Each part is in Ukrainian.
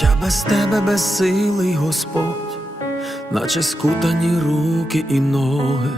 Я без тебе безсилий Господь, наче скутані руки і ноги,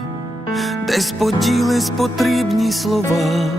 десь поділись потрібні слова,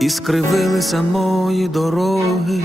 і скривилися мої дороги.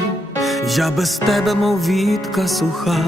Я без тебе, мов вітка суха,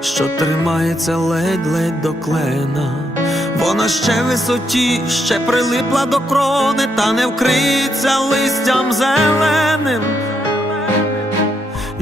що тримається ледь-ледь до клена. Вона ще висоті, ще прилипла до крони, та не вкриється листям зеленим.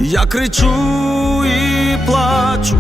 Я кричу і плачу,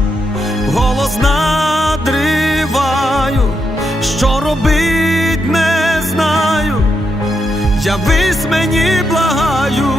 голос надриваю, що робить не знаю. Я вись мені благаю,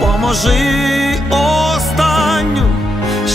поможи останню,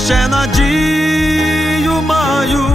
ще надію маю,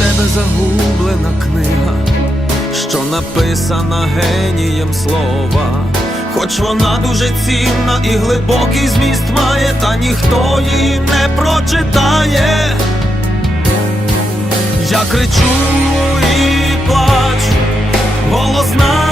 тебе загублена книга, що написана генієм слова. Хоч вона дуже цінна і глибокий зміст має, та ніхто її не прочитає. Я кричу і плачу, голос надриваю,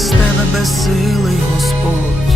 без тебе безсилий, Господь.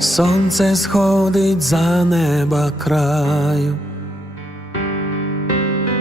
Сонце сходить за неба краю,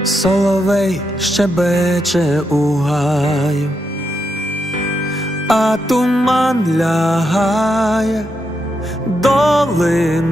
соловей щебече у гаю, а туман лягає долиною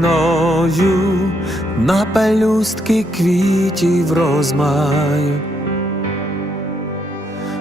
на пелюстки квітів розмаю.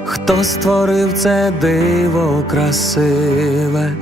Хто створив це диво красиве?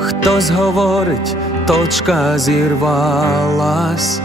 Хтось говорить, точка зірвалась,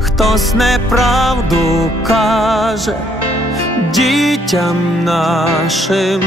хтось неправду каже дітям нашим,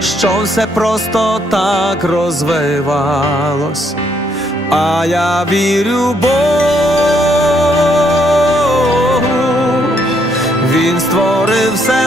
що все просто так розвивалось, а я вірю Богу, він створив вселенну,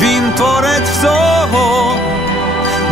він творець всього,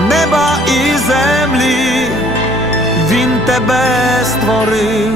неба і землі, він тебе створив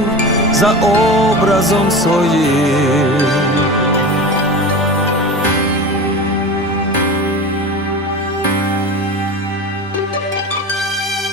за образом своїм.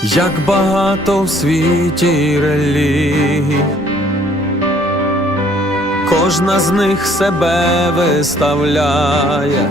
Як багато в світі релігій. Кожна з них себе виставляє,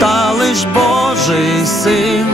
та лиш Божий син,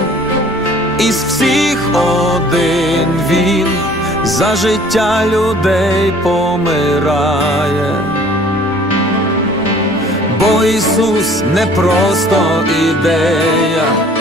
із всіх один він за життя людей помирає. Бо Ісус не просто ідея,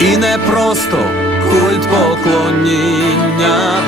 і не просто культ поклоніння,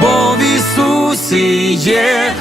бо в Ісусі є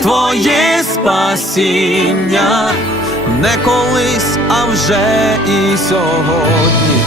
твоє спасіння, не колись, а вже і сьогодні.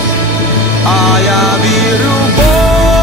А я вірю в Бога.